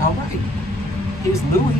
All right. Here's Louie.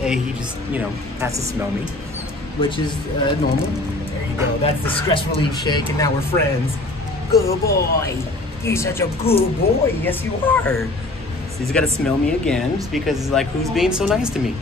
A, he just, you know, has to smell me, which is uh, normal. There you go. That's the stress relief shake, and now we're friends. Good boy. You're such a good boy. Yes, you are. So he's got to smell me again, just because he's like, who's being so nice to me?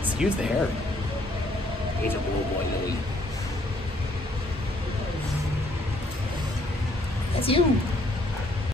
Excuse the hair. He's a good boy, Louie. That's you.